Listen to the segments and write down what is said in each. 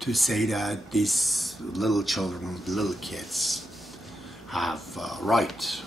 to say that these little children, little kids, have uh, right,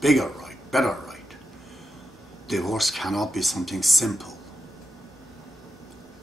bigger right, better right. Divorce cannot be something simple.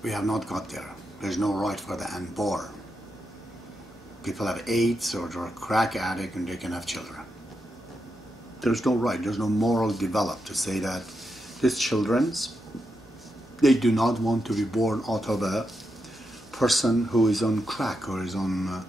We have not got there. There's no right for the unborn. People have AIDS or they're a crack addict and they can have children. There's no right, there's no moral developed to say that these children's they do not want to be born out of a person who is on crack or is on uh,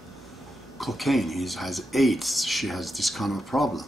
cocaine, he has AIDS, she has this kind of problem.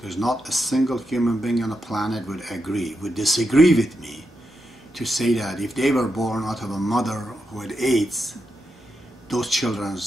There's not a single human being on the planet would agree, would disagree with me to say that if they were born out of a mother who had AIDS, those children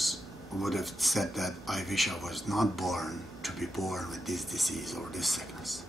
would have said that I wish I was not born to be born with this disease or this sickness.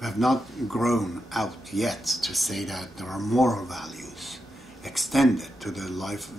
We have not grown out yet to say that there are moral values extended to the life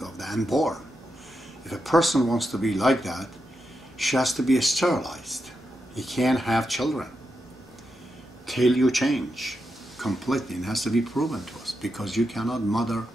of the unborn. If a person wants to be like that, she has to be sterilized. You can't have children till you change completely. It has to be proven to us because you cannot mother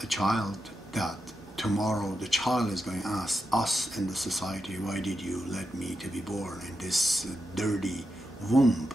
a child that tomorrow the child is going to ask us in the society, why did you let me to be born in this dirty womb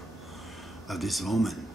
of this woman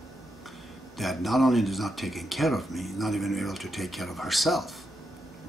that not only is not taking care of me, not even able to take care of herself.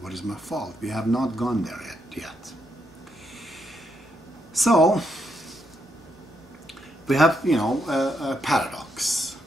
What is my fault? We have not gone there yet. yet. So, we have, you know, a, a paradox.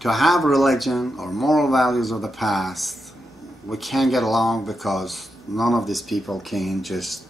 To have religion or moral values of the past, we can't get along because none of these people can just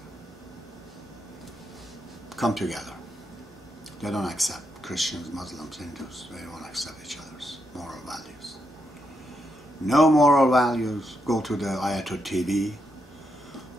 come together. They don't accept Christians, Muslims, Hindus. They don't accept each other's moral values. No moral values, go to the Ayatollah TV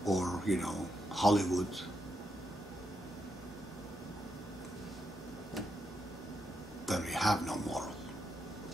or, you know, Hollywood. Then we have no moral.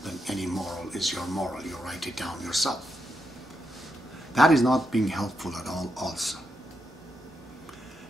Then any moral is your moral. You write it down yourself. That is not being helpful at all also.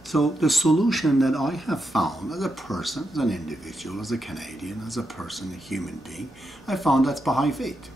So the solution that I have found as a person, as an individual, as a Canadian, as a person, a human being, I found that's Baha'i faith.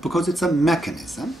Because it's a mechanism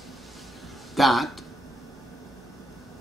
that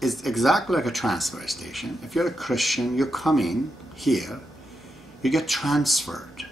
is exactly like a transfer station. If you're a Christian, you come in here, you get transferred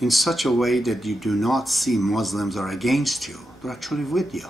in such a way that you do not see Muslims are against you. They're actually with you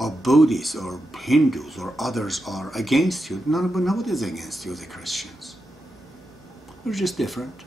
or Buddhists or Hindus or others are against you. None, nobody is against you, the Christians. We're just different.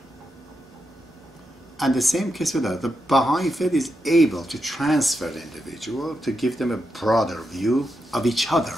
And the same case with that. The Baha'i faith is able to transfer the individual, to give them a broader view of each other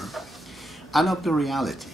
and of the reality.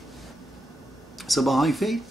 So Baha'i faith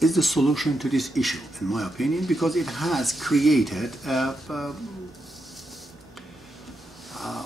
is the solution to this issue, in my opinion, because it has created a, a, a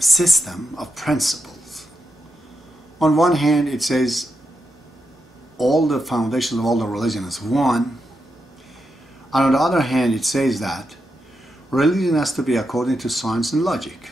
system of principles. On one hand, it says all the foundations of all the religion is one. And on the other hand, it says that religion has to be according to science and logic.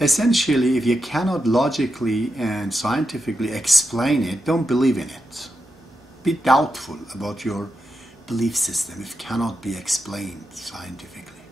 Essentially, if you cannot logically and scientifically explain it, don't believe in it. Be doubtful about your belief system if it cannot be explained scientifically.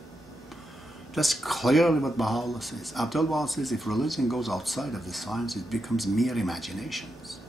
That's clearly what Baha'u'llah says. Abdul Baha says if religion goes outside of the science, it becomes mere imaginations.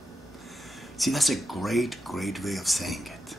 See, that's a great, great way of saying it.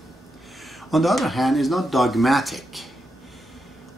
On the other hand, it's not dogmatic.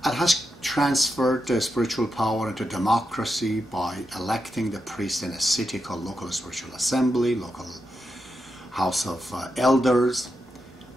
It has transferred the spiritual power into democracy by electing the priest in a city called local spiritual assembly, local house of uh, elders,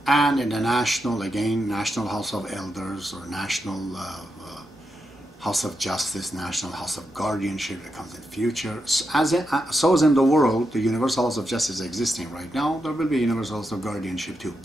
and in the national, again, national house of elders or national uh, House of Justice, National House of Guardianship that comes in future. As in, uh, so as in the world, the Universal House of Justice existing right now, there will be Universal House of Guardianship too.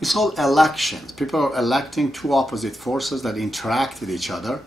It's called elections. People are electing two opposite forces that interact with each other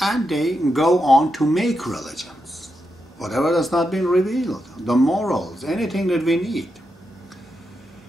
and they go on to make religions. Whatever has not been revealed, the morals, anything that we need.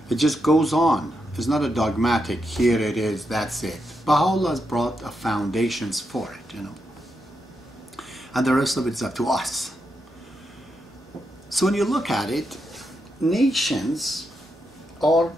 It just goes on. It's not a dogmatic, here it is, that's it. Baha'u'llah has brought a foundations for it, you know. And the rest of it's up to us. So when you look at it, nations are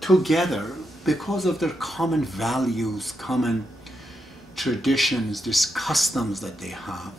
together because of their common values, common traditions, these customs that they have.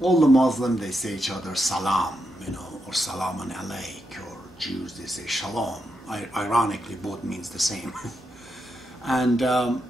All the Muslims they say each other salam, you know, or salam alaik, or Jews they say shalom. I, ironically, both means the same. and um,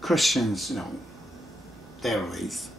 Christians, you know, their ways.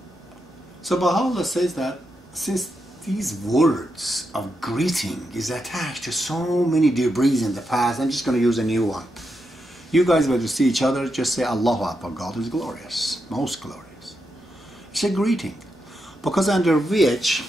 So Baha'u'llah says that since these words of greeting is attached to so many debris in the past. I'm just going to use a new one. You guys, when you see each other, just say Allah-u-Abha. God is glorious, most glorious. It's a greeting, because under which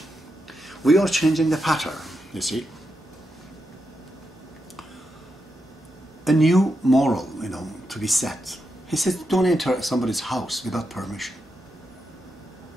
we are changing the pattern. You see, a new moral, you know, to be set. He says, don't enter somebody's house without permission,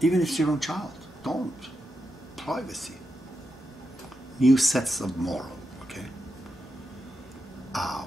even if it's your own child. Don't privacy. New sets of moral, okay? Uh,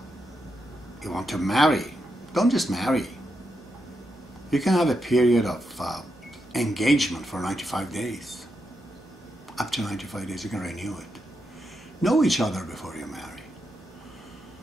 you want to marry, don't just marry. You can have a period of uh, engagement for 95 days. Up to 95 days, you can renew it. Know each other before you marry.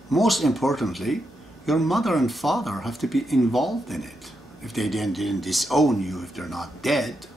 Most importantly, your mother and father have to be involved in it. If they didn't disown you, if they're not dead,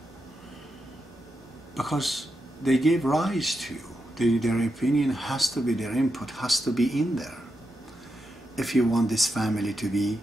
because they gave rise to you. They, their opinion has to be, their input has to be in there. If you want this family to be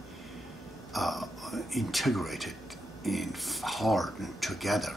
uh, integrated in hard and together,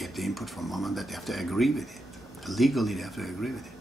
get the input from mom and dad. They have to agree with it. Legally, they have to agree with it.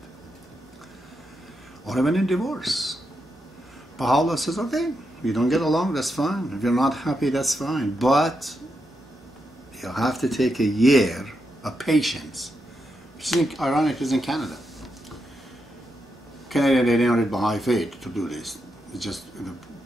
Or even in divorce. Baha'u'llah says, okay, you don't get along, that's fine. If you're not happy, that's fine. But you have to take a year of patience. Which is ironic, is in Canada. Canada, they don't need Baha'i faith to do this. It's just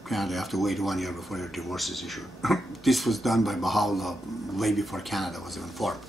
Canada, you have to wait one year before your divorce is issued. this was done by Baha'u'llah way before Canada was even formed.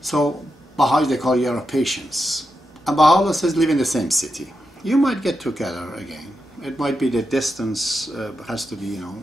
So, Baha'is, they call year of patience. And Baha'u'llah says live in the same city. You might get together again. It might be the distance uh, has to be, you know,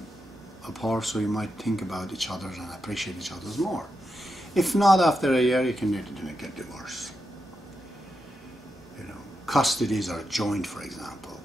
apart, so you might think about each other and appreciate each other more. If not after a year, you can get divorced. You know, custodies are joint, for example.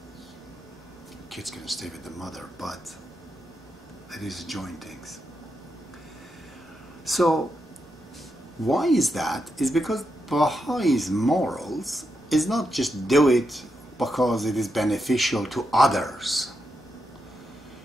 Kids can stay with the mother, but it is joint things. So, why is that? Is because Baha'is morals is not just do it because it is beneficial to others.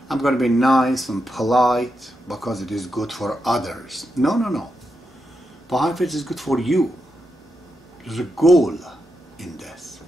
I'm going to be nice and polite because it is good for others. No, no, no. Baha'i faith is good for you. There's a goal in this.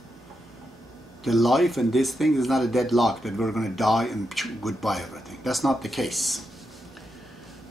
The life and this thing is not a deadlock that we're going to die and goodbye everything. That's not the case.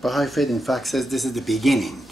Baha'i faith in fact says this is the beginning.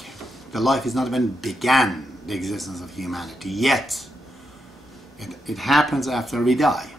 The life is not even began the existence of humanity yet. It, it happens after we die.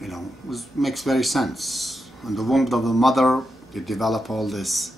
You know, makes very sense. In the womb of the mother, you develop all this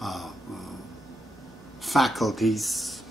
uh, faculties,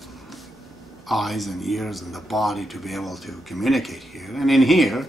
eyes and ears and the body to be able to communicate here. And in here,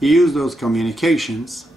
you use those communications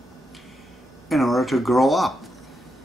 in order to grow up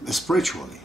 spiritually.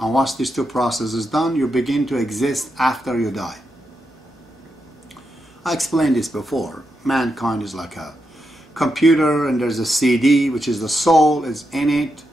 And once these two processes done, you begin to exist after you die. I explained this before. Mankind is like a computer and there's a CD, which is the soul is in it.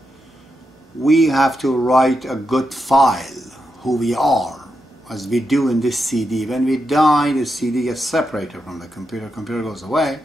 We have to write a good file who we are, as we do in this CD. When we die, the CD gets separated from the computer, computer goes away,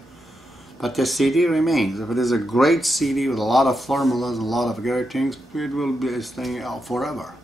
but the CD remains. If it is a great CD with a lot of formulas and a lot of great things, it will be staying out forever.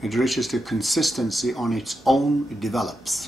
It reaches to consistency on its own, it develops.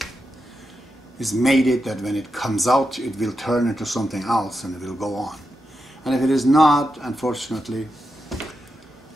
It's made it that when it comes out, it will turn into something else and it will go on. And if it is not, unfortunately,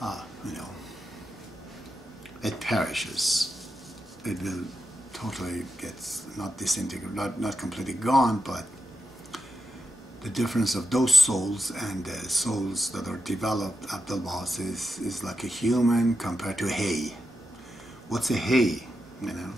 uh, you know, it perishes. It will totally get not disintegrated, not, not completely gone, but the difference of those souls and the souls that are developed, Abdul Baha is, is like a human compared to hay. What's a hay? You know,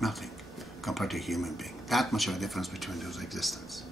nothing compared to a human being. That much of a difference between those existence.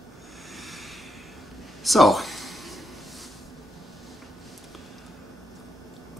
So,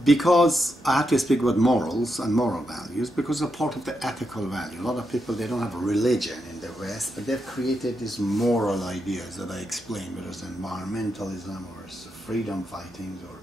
because I have to speak about morals and moral values because they're part of the ethical value. A lot of people they don't have a religion in the West, but they've created these moral ideas that I explain, whether it's environmentalism or freedom fighting or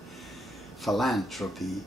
philanthropy,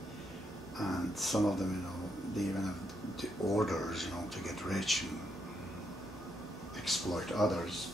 and some of them, you know, they even have the orders, you know, to get rich and exploit others.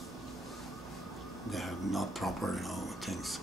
They have not proper, you know, things.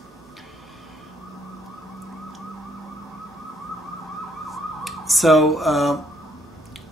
So, uh,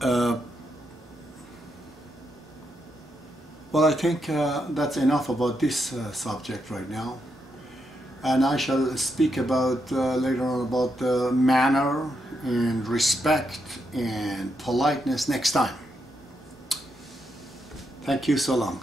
uh, well, I think uh, that's enough about this uh, subject right now. And I shall speak about uh, later on about the manner and respect and politeness next time. Thank you so long.